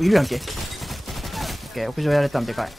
いるやんけ。オッケー、屋上やれたんでかい。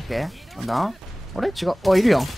オッケー、なんだ？あれ？違う。あ、いるやん。オッ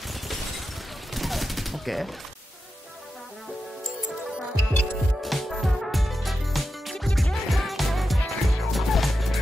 ケー。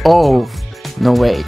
Oh, no way.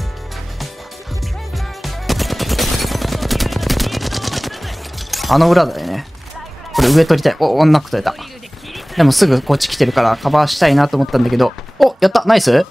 あの裏だよね。これ上取りたい。お、ワンナック取れた。でもすぐこっち来てるからカバーしたいなと思ったんだけど。お、やったナイス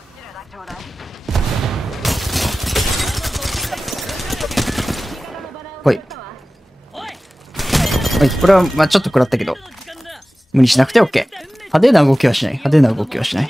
ほい。はい、これは、まあちょっと食らったけど。無理しなくて OK。派手な動きはしない。派手な動きはしない。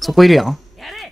そこいるやん。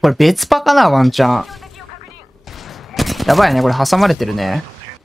これ別パかなワンチャン。やばいね。これ挟まれてるね。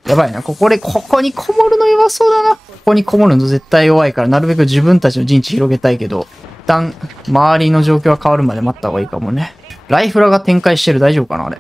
やばいな。ここで、ここにこもるの弱そうだな。ここにこもるの絶対弱いから、なるべく自分たちの陣地広げたいけど、一旦、周りの状況が変わるまで待った方がいいかもね。ライフラが展開してる。大丈夫かなあれ。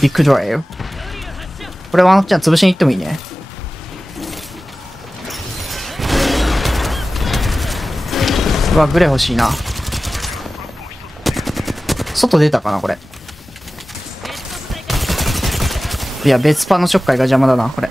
ビッグドライブ。これワンチャン潰しに行ってもいいね。うわ、グレ欲しいな。外出たかなこれ。いや、別パのちょっかいが邪魔だな、これ。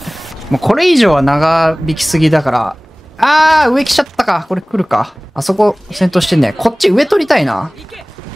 もうこれ以上は長引きすぎだから。あー、上来ちゃったか。これ来るか。あそこ戦闘してんね。こっち上取りたいな。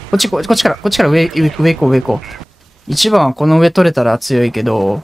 こっち、こっちから、こっちから上、上、上行こう、上行こう。一番はこの上取れたら強いけど、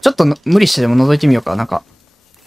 ちょっと無理してでも覗いてみようか。なんか。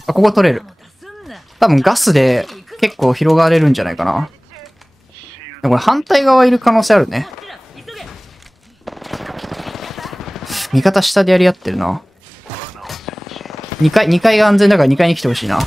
あ、ここ取れる。多分ガスで結構広がれるんじゃないかな。これ反対側いる可能性あるね。味方下でやり合ってるな。2階、2階が安全だから2階に来てほしいな。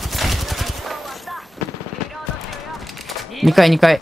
2階、2階。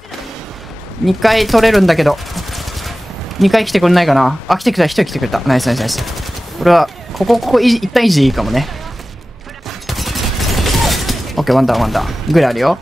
2階取れるんだけど。2階来てくれないかなあ、来てくれた、1人来てくれた。ナイスナイスナイス。これは、ここ、ここ、一旦維持いいかもね。オッケー、ワンダーワンダー。ぐらいあるよ。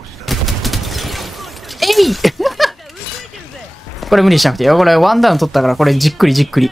えい これ無理しなくていいよ。これワンダウン取ったから、これじっくりじっくり。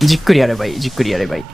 じっくりやればいい。じっくりやればいい。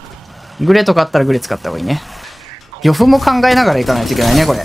グレとかあったらグレ使った方がいいね。漁夫も考えながら行かないといけないね、これ。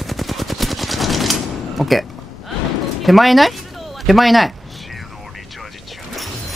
オッケー。手前いない？手前いない。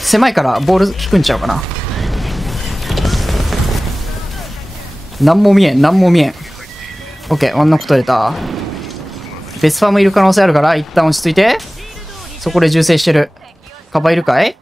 狭いからボール効くんちゃうかな。なんも見えん、なんも見えん。オッケー、ワンノック取れた。別ファーもいる可能性あるから、一旦落ち着いて。そこで銃声してる。カバいるかい？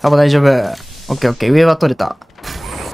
カバ大丈夫。オッケーオッケー、上は取れた。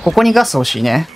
ここにガス欲しいね。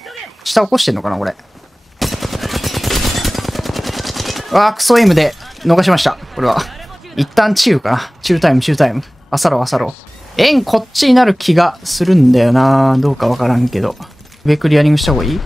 下起こしてんのかな、これ。わー、クソエムで逃しました。これは。一旦チューかな。チュータイム、チュータイム。あさろあさろ。円こっちになる気がするんだよなどうかわからんけど。上クリアリングした方がいい？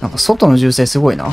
なんか外の銃声すごいな。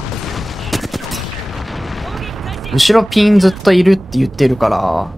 後ろピンずっといるって言ってるから、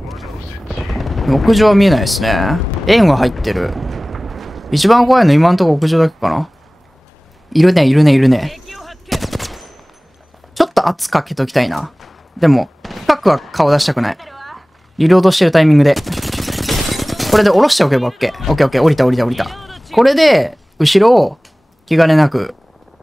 屋上は見えないですね。円は入ってる。一番怖いの今んとこ屋上だけかないるね、いるね、いるね。ちょっと圧かけときたいな。でも、深くは顔出したくない。リロードしてるタイミングで。これで下ろしておけば OK。OK、OK。降りた、降りた、降りた。これで、後ろを気兼ねなく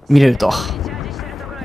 見れると。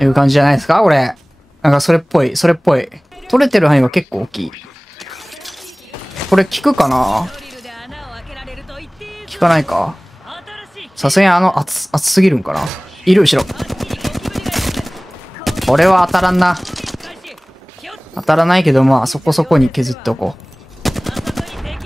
いう感じじゃないですか？これ。なんかそれっぽい、それっぽい。取れてる範囲は結構大きい。これ効くかな？かないか？さすがにあの、熱、熱すぎるんかな？いる後ろ。これは当たらんな。当たらないけど、まあそこそこに削っておこ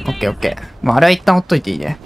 う。オッケーオッケー。まあ、あれは一旦ほっといていいね。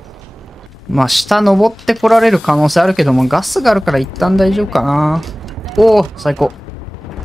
まあ、下登ってこられる可能性あるけども、ガスがあるから一旦大丈夫かな。おお、最高。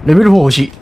レベル4欲しい。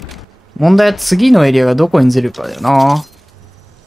問題は次のエリアがどこにずれるかだよな。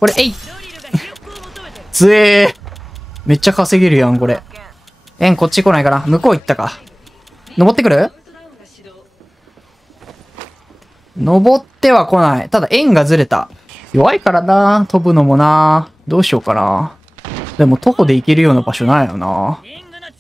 これ、えいつえーめっちゃ稼げるやん、これ。円こっち来ないかな？向こう行ったか。登ってくる？登っては来ない。ただ円がずれた。弱いからな飛ぶのもなどうしようかなでも徒歩で行けるような場所ないよな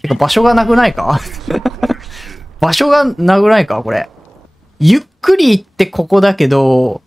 てか場所がなくないか？場所がなくないかこれ。ゆっくり行ってここだけど、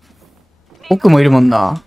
奥もいるもんな。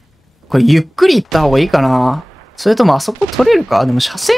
これゆっくり行った方がいいかなそれともあそこ取れるか？でも車線、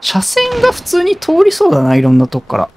車線が普通に通りそうだな、いろんなとこから。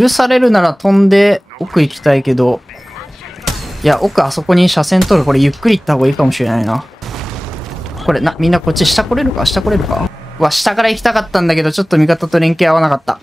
許されるなら飛んで奥行きたいけど、いや、奥あそこに車線取る。これゆっくり行った方がいいかもしれないな。これ、な、みんなこっち下来れるか？下来れるか？うわ、下から行きたかったんだけど、ちょっと味方と連携合わなかった。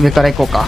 上から行こうか。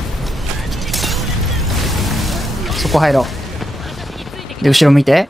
そこ入ろう。で、後ろ見て。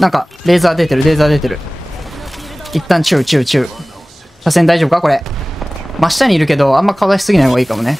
なんか、レーザー出てる、レーザー出てる。一旦チュー、チュー、チュー。車線大丈夫か？これ。真下にいるけど、あんま顔出しすぎない方がいいかもね。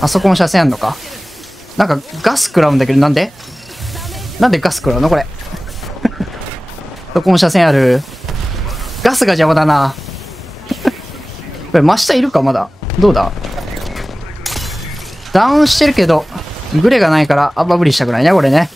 あそこも車線あんのか？なんかガス食らうんだけど、なんで？なんでガス食らうの？これ。そこも車線ある？ガスが邪魔だな。これ真下いるか？まだ。どうだ？ダウンしてるけど、グレがないからあんま無理したくないね、これね。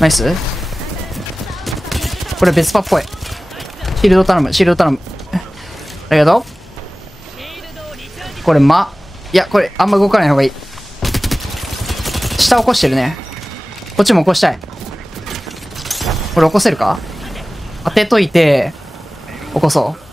ナイスこれ別パっぽい。シールド頼む、シールド頼む。ありがとう。これ、ま、いや、これ、あんま動かない方がいい。下起こしてるね。こっちも起こしたい。これ起こせるか？当てといて、起こそう。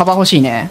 幅欲しいね。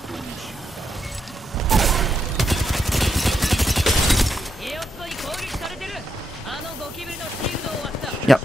いや、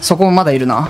そこもまだいるな。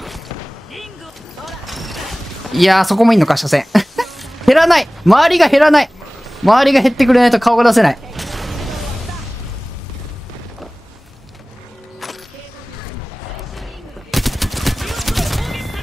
いや、そこもいんのか、車線。減らない周りが減らない周りが減ってくれないと顔が出せない。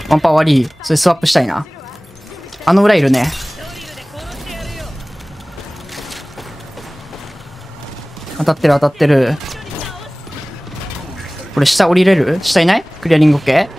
ワンパ悪い。それスワップしたいな。あの裏いるね。当たってる当たってる。これ下降りれる？下いない？クリアリング OK?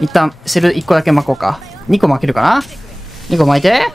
一旦セル1個だけ巻こうか。2個巻けるかな ?2 個巻いて。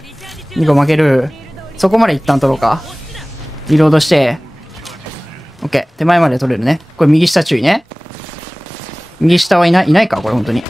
2個巻ける。そこまで一旦取ろうか。リロードして。OK。手前まで取れるね。これ右下注意ね。右下はいない、いないか？これ本当に。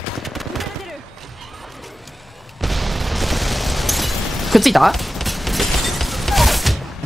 くっついた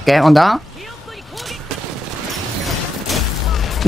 ?OK、オンダン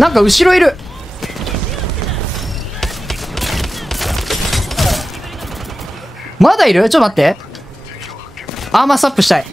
なんか後ろいるまだいる？ちょっと待って。アーマースアップしたい。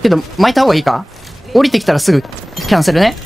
けど、巻いた方がいいか？降りてきたらすぐキャンセルね。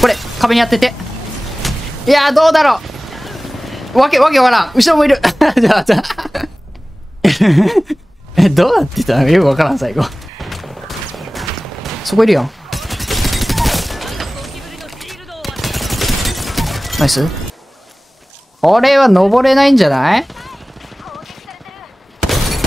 これ、壁に当てて。いやどうだろうわけ、わけわからん。後ろもいる。じゃあ、じゃあ。え、どうなってたの？よくわからん、最後。そこいるよ。ナイス。これは登れないんじゃない？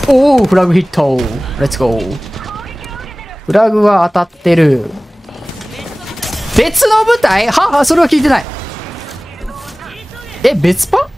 おおフラグヒットレッツゴーフラグは当たってる。別の部隊はは、それは聞いてない。え、別パ？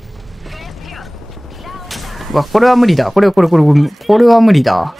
わ、これは無理だ。これ、これ、これ、これ、これは無理だ。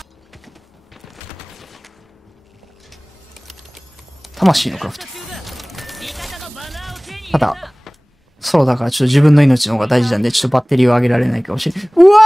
魂のクラフト。ただ、ソロだからちょっと自分の命の方が大事なんで、ちょっとバッテリーを上げられないかもしれない。うわ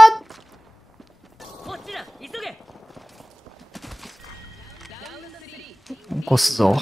起こすぞ。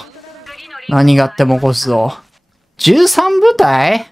何があっても起こすぞ。13部隊？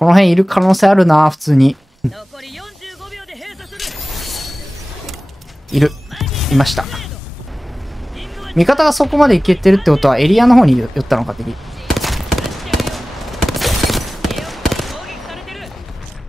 この辺いる可能性あるな、普通に。いる。いました。味方がそこまでいけてるってことはエリアの方に寄ったのか、敵。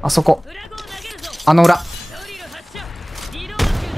あそこ。あの裏。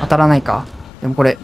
当たらないか。でもこれ、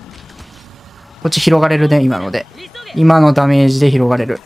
こっち広がれるね、今ので。今のダメージで広がれる。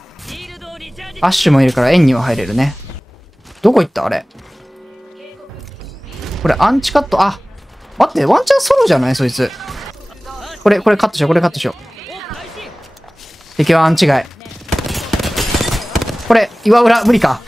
アッシュもいるから円には入れるね。どこ行った？あれ。これアンチカット、あ待って、ワンチャンソロじゃない？そいつ。これ、これカットしよう、これカットしよう。敵はアンチ外。これ、岩裏、無理か。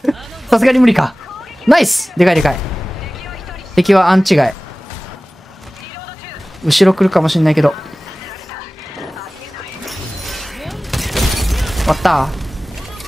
さすがに無理か。ナイスでかいでかい。敵はアンチ外。後ろ来るかもしんないけど。割った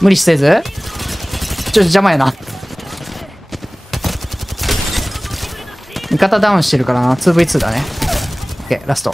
無理せずちょっと邪魔やな。味方ダウンしてるからな。2v2 だね。OK ラスト。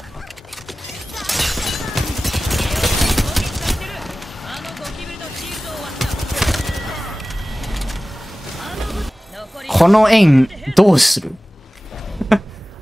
この円どうする？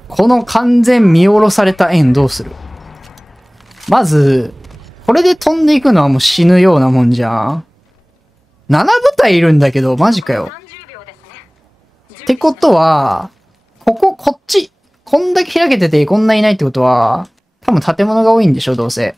この完全見下ろされた円どうする？まず、これで飛んでいくのはもう死ぬようなもんじゃ。ん。7部隊いるんだけど、マジかよ。ってことは、こ、っち、こんだけ開けててこんないないってことは、多分建物が多いんでしょ、どうせ。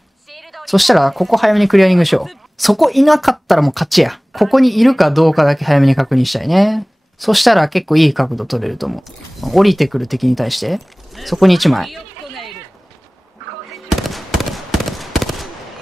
そしたら、ここ早めにクリアリングしよう。そこいなかったらもう勝ちや。ここにいるかどうかだけ早めに確認したいね。そしたら結構いい角度取れると思う。降りてくる敵に対して。そこに1枚。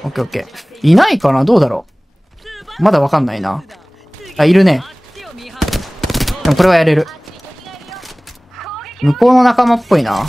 オッケーオッケー。いないかな？どうだろう？まだわかんないな。あ、いるね。でもこれはやれる。向こうの仲間っぽいな。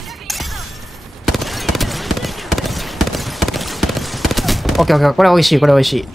オッケーオッケー。これ美味しい、これ美味しい。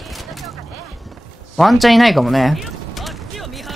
ワンチャンいないかもね。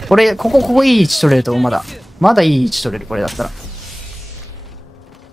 これ、ここ、ここいい位置取れると思う、まだ。まだいい位置取れる、これだったら。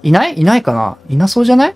いない？いないかな？いなそうじゃない？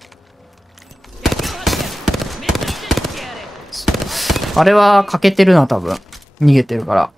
あれは欠けてるな、多分。逃げてるから。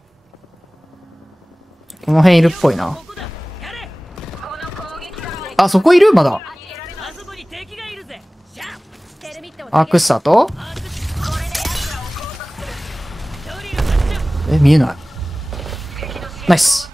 この辺いるっぽいな。あ、そこいる？まだ。アークスターとえ、見えない。ナイス。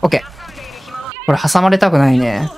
オッケー。これ挟まれたくないね。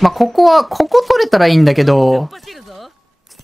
まあ、ここは、ここ取れたらいいんだけど、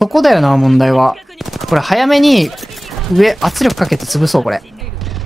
そこだよな、問題は。これ早めに上圧力かけて潰そう、これ。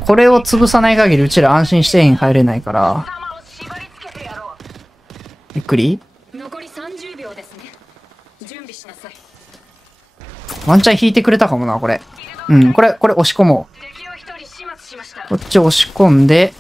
これを潰さない限りうちら安心して円入れないから。ゆっくり？残り30秒ですね。準備しなさい。ワンチャン引いてくれたかもな、これ。うん、これ、これ押し込もう。こっち押し込んで、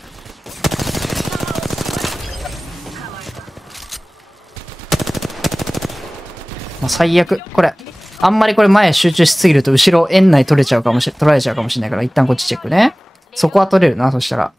まあ、最悪。これ、あんまりこれ前集中しすぎると後ろ円内取れちゃうかもしれ、取られちゃうかもしれないから一旦こっちチェックね。そこは取れるな、そしたら。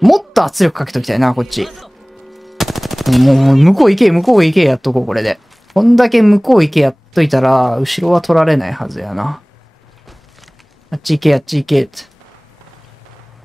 もっと圧力かけときたいな、こっち。もう、向こう行け、向こう行けやっとこう、これで。こんだけ向こう行けやっといたら、後ろは取られないはずやな。あっち行け、あっち行けって。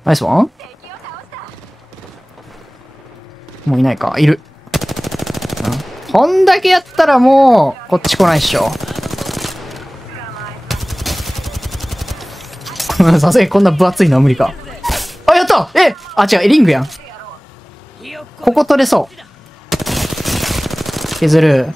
ナイスワンもういないか。いる。こんだけやったらもう、こっち来ないっしょ。さすがにこんな分厚いのは無理か。あ、やったえあ、違う、リングやん。ここ取れそう。削る。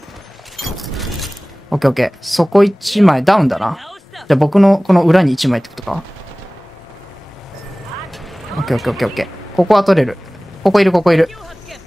オッケーオッケー。そこ1枚ダウンだな。じゃあ僕のこの裏に1枚ってことか。オッケーオッケーオッケーオッケー。ここは取れる。ここいるここいる。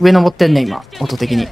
上登ってんね、今。音的に。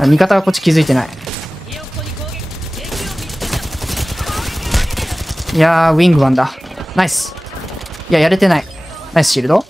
味方がこっち気づいてないいやーウィングマンだナイスいややれてないナイスシールド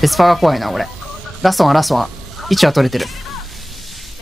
ベスパーが怖いな俺ラストワンラストワン位置は取れてる。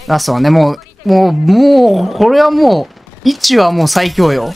ラストワンねもうもうもうこれはもう位置はもう最強よ。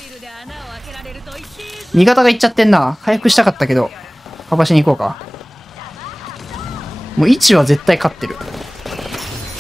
味方がいっちゃってんな。回復したかったけどかばしに行こうか。もう位置は絶対勝ってる。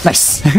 ナイス。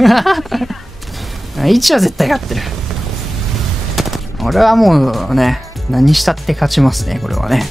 1は絶対勝ってる。俺はもうね何したって勝ちますねこれはね。